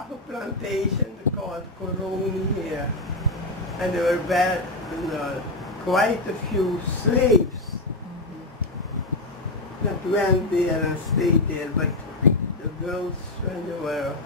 half a plantation called Coroni here. And there were very, you know, quite a few slaves mm-hmm. that went there and stayed there, but the girls, when they were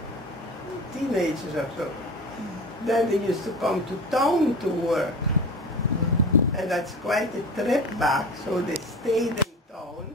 teenagers or so, mm-hmm. then they used to come to town to work. Mm-hmm. And that's quite a trip back, so they stayed in town,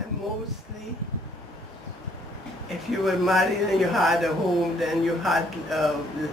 and mostly, if you were married and you had a home, then you had uh, the,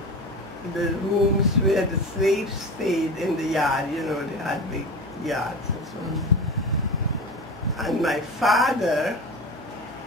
the rooms where the slaves stayed in the yard, you know, they had big yards and so on. And my father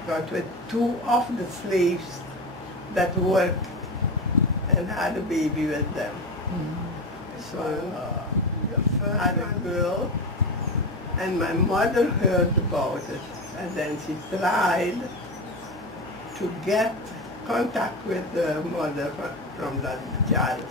got with two of the slaves that worked and had a baby with them. So uh, had a girl, and my mother heard about it, and then she tried to get contact with the mother from, that child.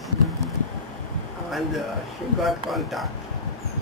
And uh, she got contact.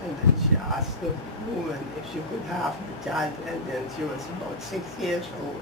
And then she asked the woman if she could have the child, and then she was about six years old.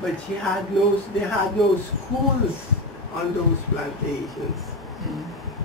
But she had no, they had no schools on those plantations.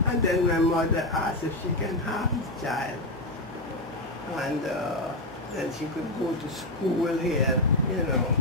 And then my mother asked if she can have the child. And uh, then she could go to school here, you know.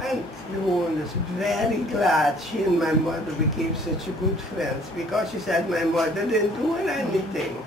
And the woman was very glad she and my mother became such good friends because she said my mother didn't do anything.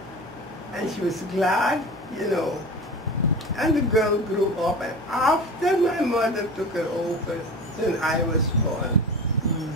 And she was glad, you know. And the girl grew up and after my mother took her over, then I was born. Mm.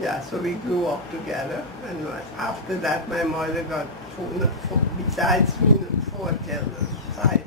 Yeah, so we grew up together. And after that my mother got four, four besides me, four children, five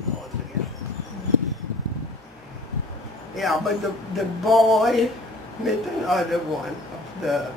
Yeah, but the, the boy met another one of the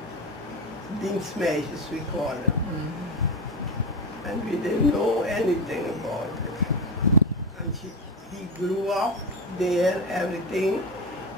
dienstmeisjes, we call them. Mm-hmm. And we didn't know anything about it. And she, he grew up there, everything.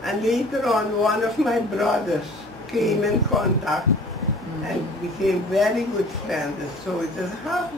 And later on, one of my brothers came in contact mm-hmm. and became very good friends. So it is half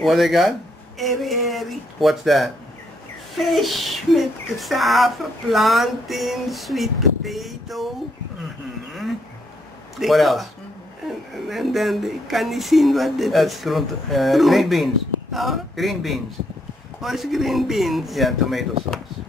What they got? Eri, eri. What's that? Fish met cassava, plantain, sweet potato. They What got- else? And, and, and then they, can you see what this That's is? uh, green beans. Huh? Green beans. What's green beans? Yeah, tomato sauce.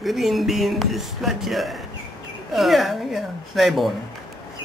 Green beans is what you... Uh, yeah, yeah. Snijbonen.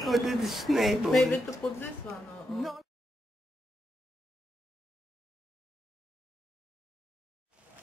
Oh, dit is snijboon. Maybe to put this one or... or- No.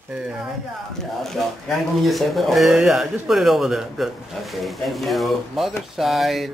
Yeah. Ja, Ja, Kan ik hem hier zetten? Of, Uh, yeah, just put it over there. Good. Oké, thank you. Mother's side,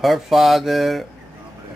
her father,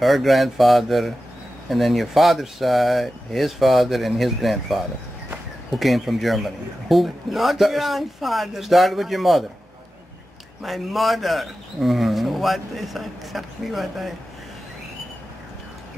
her grandfather, and then your father's side, his father and his grandfather, who came from Germany. Who Not Sta- grandfather. started with your mother? My mother. hmm So what is exactly what I...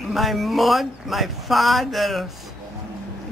My mod, my father's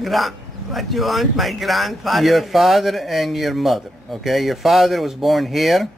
grand... What you want? My grandfather? Your father and your mother, okay? Your father was born here.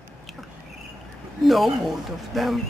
No, both of them.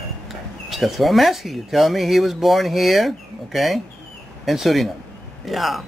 That's what I'm asking you. Tell me he was born here, okay? In Suriname. Yeah.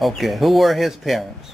Okay. Who were his parents?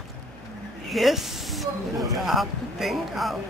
His, I have to think how.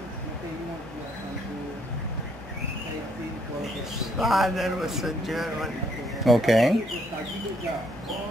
His father was a German. Okay.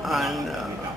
And uh,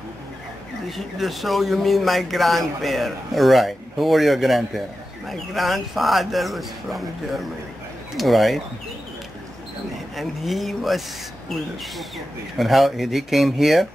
so you mean my grandparents. Right. Who were your grandparents? My grandfather was from Germany. Right. And, and he was Oehlers. And how he came here?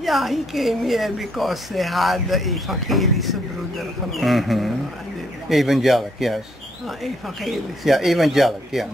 Yeah, he came here because they had the evangelische broeder gemeente. Mhm. Evangelic, yes. uh, evangelische. Yeah, evangelic, yeah.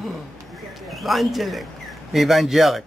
Evangelic. Evangelic.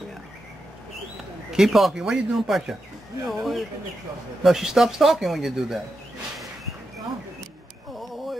Yeah. Keep talking. What are you doing, Pasha? No, she stops talking when you do that. oh,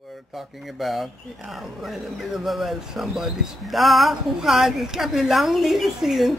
We're talking about Ja, maar dan willen we wel somebody's... Dag, hoe gaat het? Ik heb je lang niet gezien.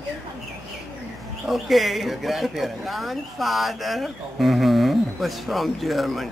Oké. your grandparents. Grandfather Mm-hmm. was from Germany.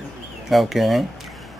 Okay.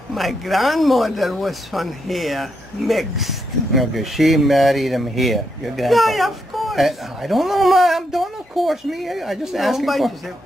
My grandmother was from here, mixed. Okay, she married him here, your grandfather. Yeah, of course. And I don't know, ma. I don't of course, me. I just no, asking but for...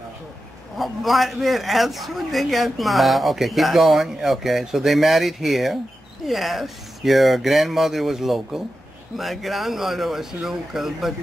oh, where else would they get Ma, married? okay, keep That- going. Okay, so they married here. Yes, Your grandmother was local. my grandmother was local, but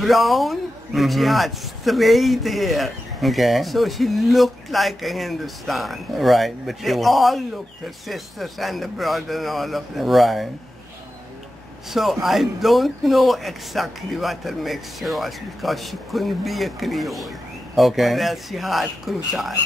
brown, but she Mm-hmm. had straight hair. Okay. So she looked like a Hindustan. Right, but They you... all looked, her sisters and the brother and all of them. Right. So I don't know exactly what her mixture was because she couldn't be a Creole. Or Okay. else she had crusade.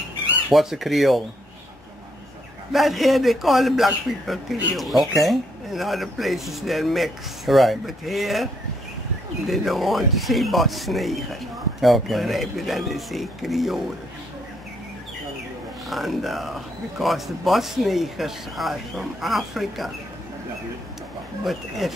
What's a Creole? But here they call the black people Creole. Okay. In other places they're mixed. Right. But here they don't want to say Bosnian. Okay. Wherever then they say Creole. And uh, because the Bosniakers are from Africa, but if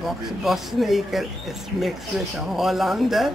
Bos- Bosniaker is mixed with a Hollander,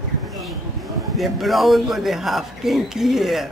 they're brown but they have kinky hair.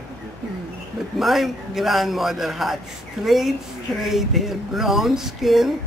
But my grandmother had straight, straight hair, brown skin,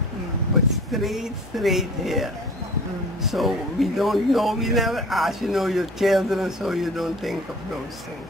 but straight, straight hair. So we don't know, we never ask, you know, your children, so you don't think of those things.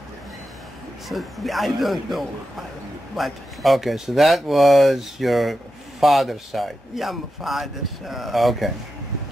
So I don't know what, Okay, so that was your father's side. yeah, my father's uh, Okay.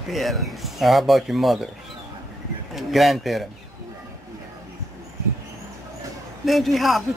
parents. Now, how about your mother's? And Grandparents? then we have,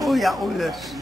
oh yeah, others.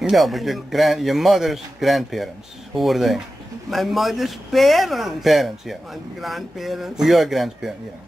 No, but your grand, your mother's grandparents. Who were they? My mother's parents. Parents, yeah. And grandparents. Well, your grandparents, yeah.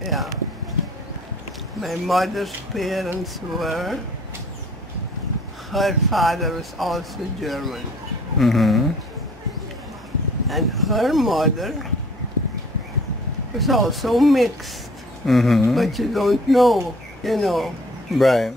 Yeah. My mother's parents were, her father was also German. Mm-hmm. And her mother was also mixed. Mm-hmm. But you don't know, you know, Right.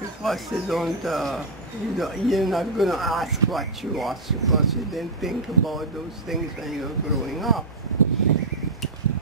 because you don't, uh, you don't you're not going to ask what you was because you didn't think about those things when you were growing up.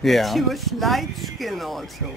Yeah. She was light skinned also.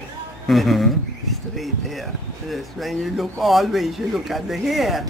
Mm-hmm. straight hair. Yes, when you look always, you look at the hair.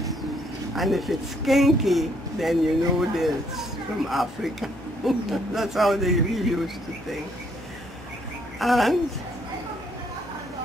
And if it's kinky, then you know it's from Africa. That's how they we used to think. And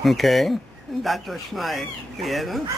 Okay. that was my parents.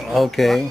Okay.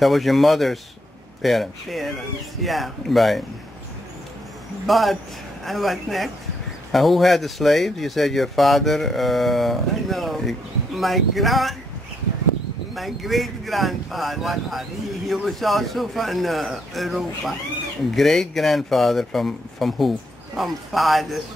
That was your mother's parents. parents, yeah. Right. But, and what next? Now, who had the slaves? You said your father. Uh, I know. My grand, my great grandfather, he, he was also from uh, Europa. great grandfather from from who? from father's,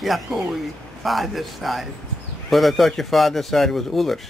Jacobi, father's side. But I thought your father's side was Oehlers.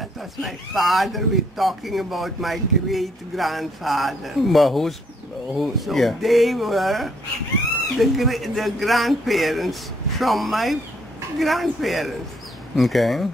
That was my father. We're talking about my great grandfather. Well, who's who? So yeah. they were the, the grandparents from my grandparents. Okay.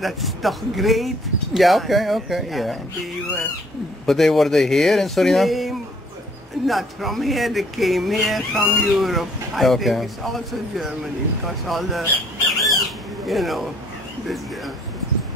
That's the great. Yeah, okay, okay, yeah. They were But they were they here in Suriname? Came, not from here, they came here from Europe. I Okay. think it's also Germany because all the, you know, the, the,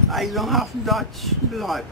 I don't have Dutch blood.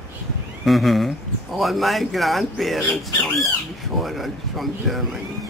Mm-hmm. All my grandparents from before from Germany.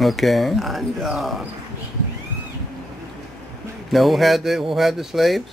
Okay. And uh, Now who had the who had the slaves?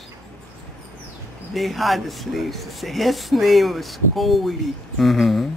they had the slaves. His name was Coley. Mm-hmm.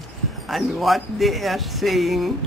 And what they are saying,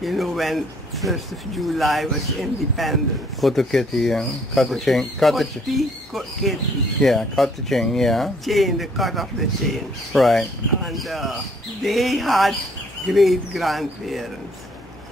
you know, when 1st of July was independence. Kotuketi, yeah. Cut the chain. Cut the chain. Kotti, ko- Yeah, cut the chain. Yeah. Chain, the cut of the chain. Right. And uh, they had great grandparents.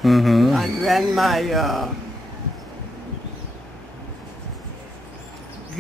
Mm-hmm. And when my uh,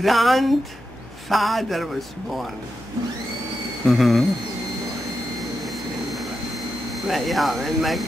grandfather was born, Mm-hmm. Yeah, when my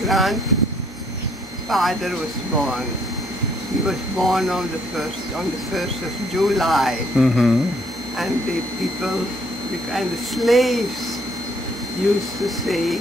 grandfather was born, he was born on the first on the first of July, Mm-hmm. and the people and the slaves used to say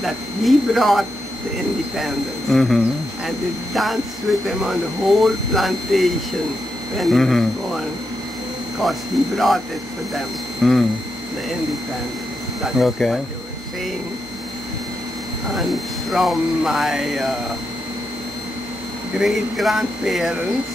that he brought the independence, Mm-hmm. and they danced with him on the whole plantation when he was Mhm. born. because he brought it for them, Mm. the independence. That's Okay. what they were saying. And from my uh, great grandparents,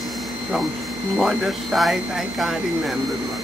from mother's side, I can't remember much.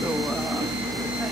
So uh,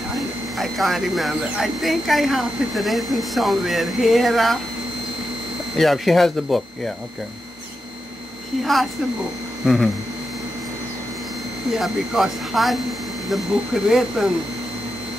I, I, can't remember. I think I have it written somewhere. Hera, Yeah, she has the book. Yeah, okay. she has the book. Mm-hmm. Yeah, because had the book written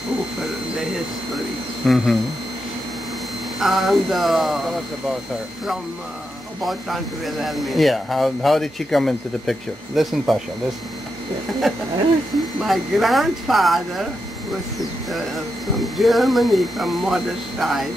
over the history. Mm-hmm. And Tell uh, us about her. from uh, about Tante Wilhelmina. Yeah, how, how did she come into the picture? Listen, Pasha, listen. My grandfather was uh, from Germany, from mother's side,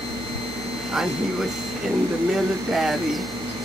and he was in the military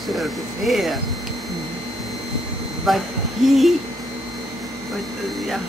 service here. But he was, uh, yeah,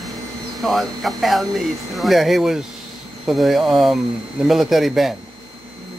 called Kapellmeister, right? Yeah, he was for the um, the military band.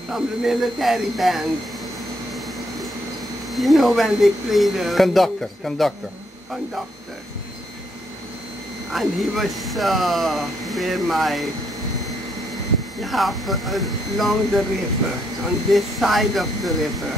from the military band. You know when they play the Conductor, music? conductor. conductor. And he was uh, where my half uh, along the river, on this side of the river.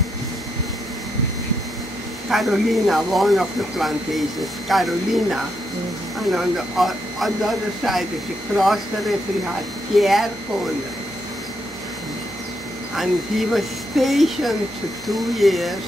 Carolina, one of the plantations, Carolina. Mm-hmm. And on the, on the other side, if you cross the river, you had Pierre Kondre. And he was stationed for two years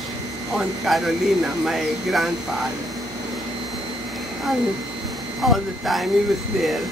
on Carolina, my grandfather. And all the time he was there,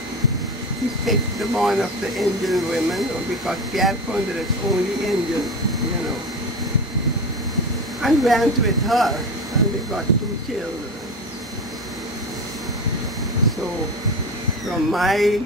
he picked the one of the Indian women, oh, because Pierre Kondre is only Indian, you know. And went with her, and they got two children. So, from my,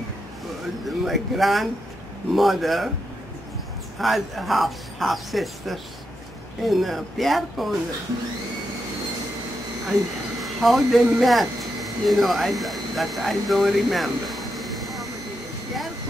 my grandmother had half, half sisters in uh, Pierre Kondre. And how they met, you know, I, that I don't remember.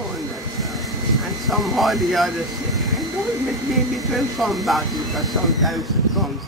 Uh, and somehow the others, I don't, maybe it will come back because sometimes it comes.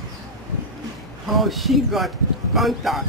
How she got contact.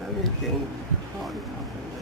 Let me think how it happened.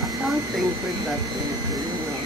I can't think with that thing, you know.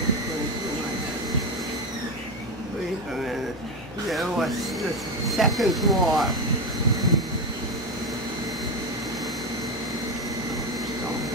Wait a minute. There was the Second War.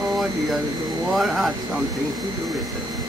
Other, the war had something to do with it.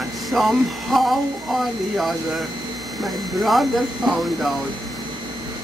And somehow or the other, my brother found out,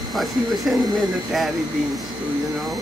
because he was in the military beings too, you know.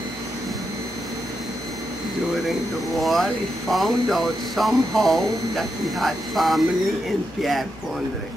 During the war, he found out somehow that we had family in Pierre Kondre.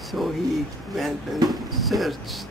So he went and searched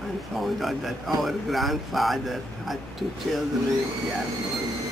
and found out that our grandfather had two children in Pierre Kondre.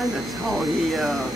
And that's how he, uh,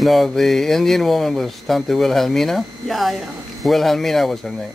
No, the Indian woman was Tante Wilhelmina. yeah, yeah, Wilhelmina was her name.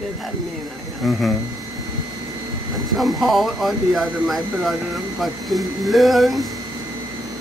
Wilhelmina, yeah. Mm-hmm. And somehow or the other, my brother got to learn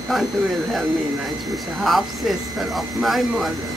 Tante Wilhelmina. She was a half-sister of my mother,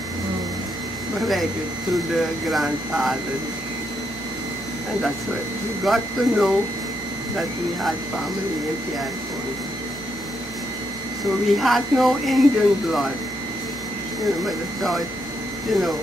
related to the grandfather. And that's what we got to know that we had family in Pierre Kondre. So we had no Indian blood, you know, but it's you know,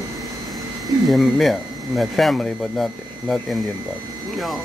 yeah, had family, but not not Indian blood. no.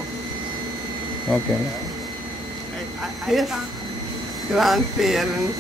Okay. his grandparents,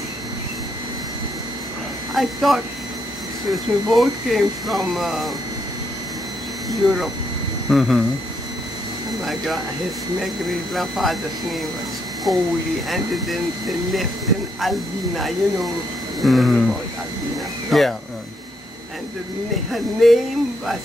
I thought, since we both came from uh, Europe, Mm-hmm. and my gra- his my great grandfather's name was Coley, and they, didn't, they lived in Albina, you know, about Albina. Yeah. And the, her name was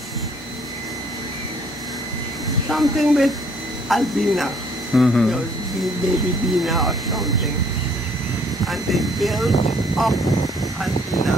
something with Albina. Mm-hmm. It was Be- Bina or something. And they built up Albina.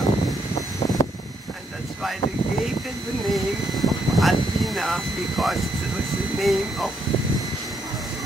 And that's why they gave it the name of Albina because it was the name of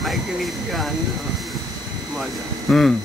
my great grandmother. Mm.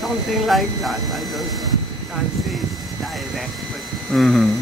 Something like that. I don't can't say it's direct, but Mm-hmm.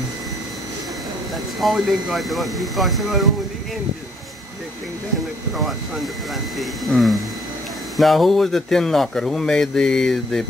that's That's how they got the because they were only Indians. They came down across on the plantation. Mm. Now, who was the tin knocker? Who made the the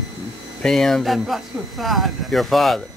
pans That and was my father. your father?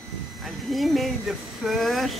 And he made the first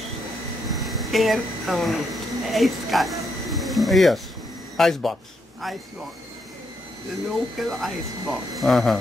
air um, ice cut, Yes, ice box. ice box. The local ice box. Uh huh.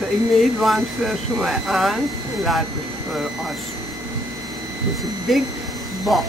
So he made one first for my aunt and that was for us. It's a big box,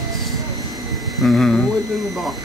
Mm-hmm. wooden box.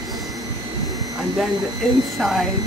And then the inside,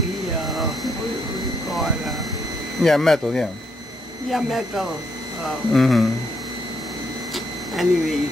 he, uh, what do you call it? Uh, Yeah, metal. Yeah. yeah, metal. Uh, Mm-hmm. anyway,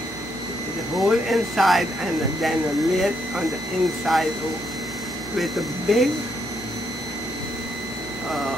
the whole inside and then a lid on the inside with a big, uh,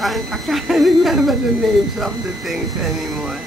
I can't, I can't remember the names of the things anymore.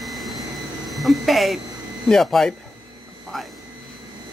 A pipe, Yeah, pipe. A pipe.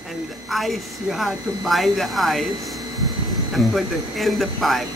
And the ice, you had to buy the ice and put it in the pipe,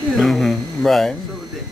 you know. Mm-hmm. Right. So the,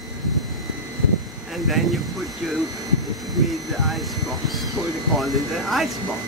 and then you put your, it made the ice box, what they call it, the ice box.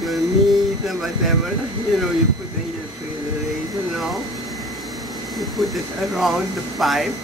Your meat and whatever, you know, you put in your refrigerator now. You put it around the pipe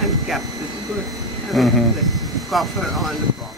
and kept it good. And Mhm. the cover on the box.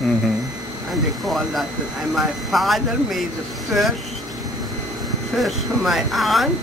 Mm-hmm. And they call that, and my father made the first, first for my aunt,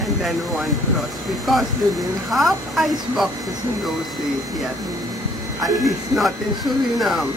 and then one for us, because they didn't have ice boxes in those days yet, at least not in Suriname.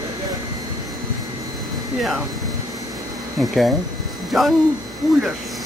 Yeah, Okay. John Oehlers.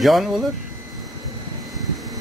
John Oehler?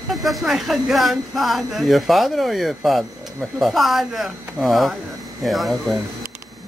That was my grandfather. Your father or your father? My The father. father. Oh, father, Yeah. John Okay.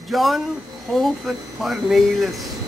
John Hofer Cornelis.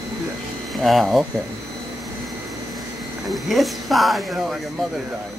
Ah. Okay. And his father How was your mother there. died.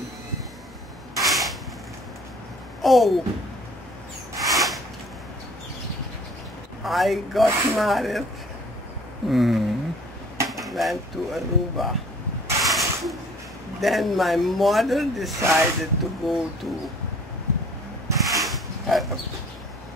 Oh, I got married, Mm-hmm. went to Aruba. Then my mother decided to go to uh,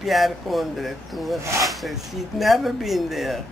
Pierre Kondre to her house. She'd never been there.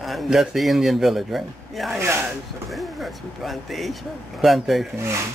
And That's the Indian village, right? yeah, yeah, it's a, was a plantation. Plantation. Yeah.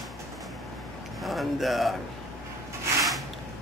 and uh,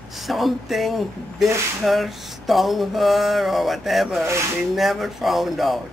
something bit her, stung her, or whatever. They never found out.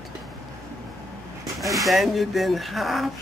And then you didn't have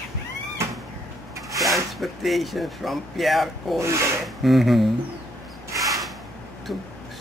transportation from Pierre Kondre Mm-hmm. to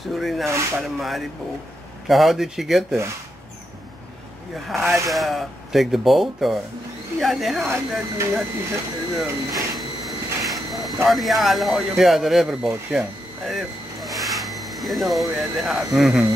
Suriname, Paramaribo. So how did she get there? You had, uh, Take the boat or? yeah, they had, uh, not um, uh, how you Yeah, the river boats. Yeah. if, you know where they have Mm-hmm.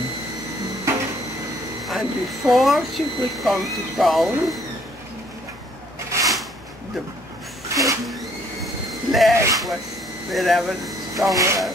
And before she could come to town, the leg was wherever it stung her.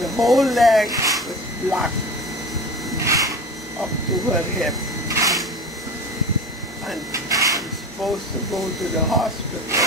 The whole leg was black up to her hip. And was supposed to go to the hospital.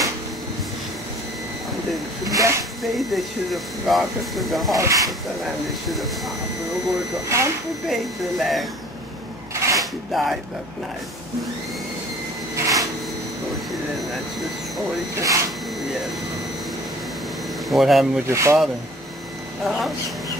And the next day they should have brought her to the hospital and they should have uh, we were to amputate the leg. She died that night. So she didn't, and was only 52 years. What happened with your father? Uh,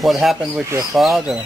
What happened with your father?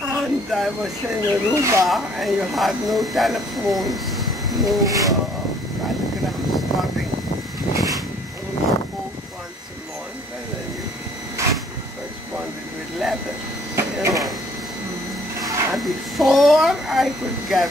and I was in Aruba and you had no telephones, no uh, telegrams, nothing. Only a boat once a month and then you corresponded with letters, you know. And before I could get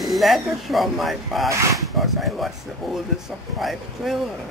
the letter from my father, because I was the oldest of five children,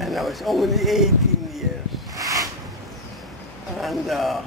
and I was only 18 years. And uh,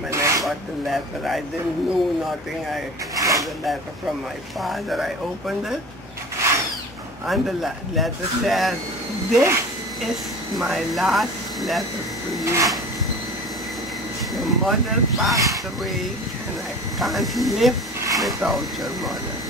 when I got the letter, I didn't know nothing. I got the letter from my father. I opened it, and the letter said, "This is my last letter to you. Your mother passed away, and I can't live without your mother."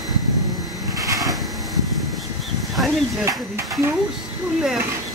And he just refused to live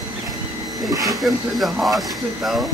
they took him to the hospital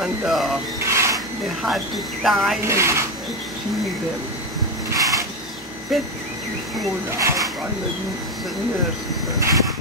and uh, they had to tie him and feed him. Out on the the nurses.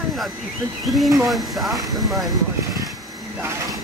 And not even three months after my mother died.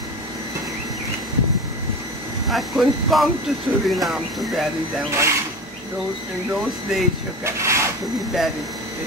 I couldn't come to Suriname to bury them. Those, in those days, you had to be buried in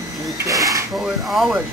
24 hours.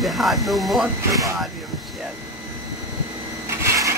They had no mortuariums yet.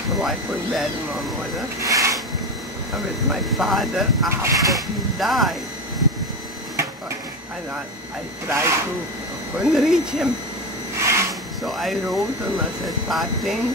So I couldn't bury my mother. And with my father after he died. And I, I tried to, couldn't reach him. So I wrote him as a parting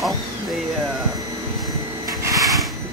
of the uh,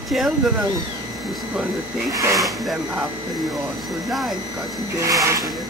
children who's going to take care of them after you also died because he didn't want to live.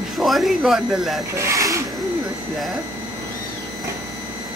Before he got the letter, he was there.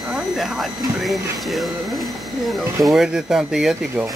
And they had to bring the children, you know. So where did Tante Yeti go?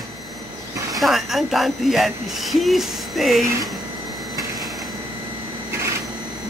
Ta- and Tante Yeti, she stayed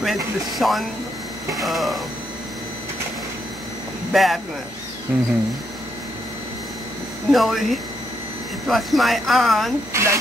with the son, uh, Berner. Mm-hmm. No, he, it was my aunt that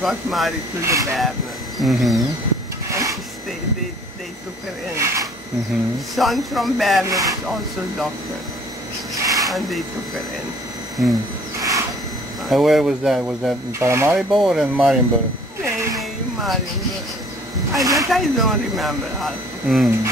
got married to the Berner. Mm-hmm. And she stayed, they, they took her in. Mm-hmm. Son from Berner was also a doctor. And they took her in. Mm. And where was that? Was that in Paramaribo or in Marienburg? Nay, Marienburg. I, that I don't remember how, Mm.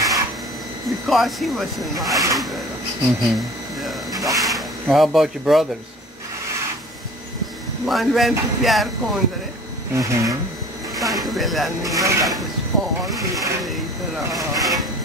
because he was in Marienburg, Mm-hmm. the doctor. How about your brothers? One went to Pierre Kondre, Mm-hmm. Santo Bellarmino, that was Paul, later uh,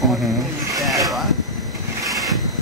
Mhm. military one.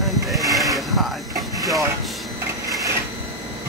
And then you had George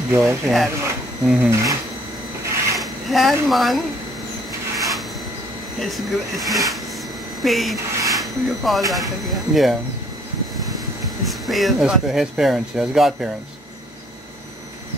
George, yeah. Herman. Mm-hmm. Herman, his, his spade, what do you call that again? Yeah. His His, his parents, yeah, his godparents.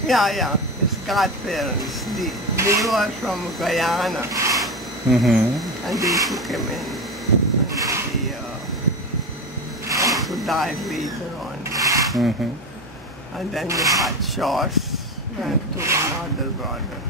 Yeah, yeah, his godparents, they, they were from Guyana Mm-hmm. and they took him in. And they uh, also died later on. Mm-hmm. And then you had Shores, went to another brother.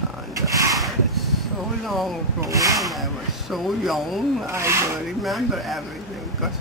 And uh, it's so long ago when I was so young, I don't remember everything because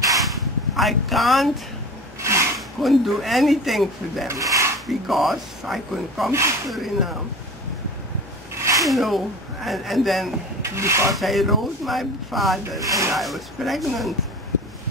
I can't, couldn't do anything for them because I couldn't come to Suriname. You know, and, and then because I wrote my father and I was pregnant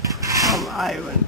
from Ivan.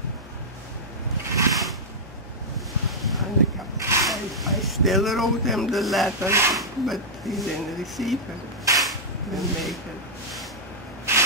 And I, I still wrote him the letter, but he didn't receive it, didn't make it.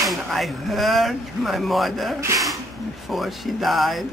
And I heard my mother, before she died,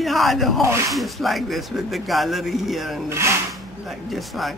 she had a house just like this with the gallery here in the back, like just like,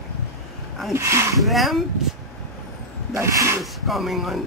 and she dreamt that she was coming on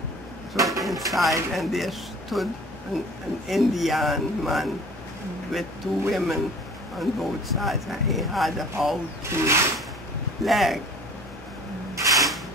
from inside and there stood an, an Indian man with two women on both sides and he had a hoe to leg.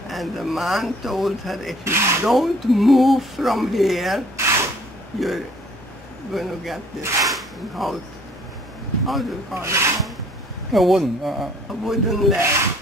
And the man told her, if you don't move from here, you're going to get this how, how do you call it? A wooden. Uh, A wooden leg.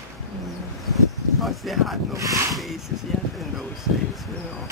Because they had no spaces yet in those days, you know.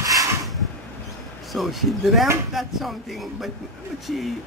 So she dreamt that something, but, but she,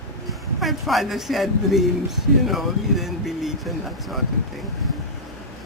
my father said dreams, you know, he didn't believe in that sort of thing.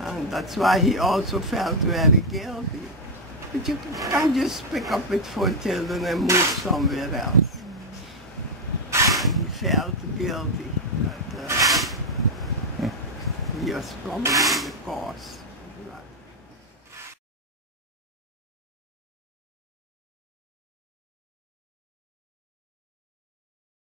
And that's why he also felt very guilty. But you can't just pick up with four children and move somewhere else. And he felt guilty he probably the cause.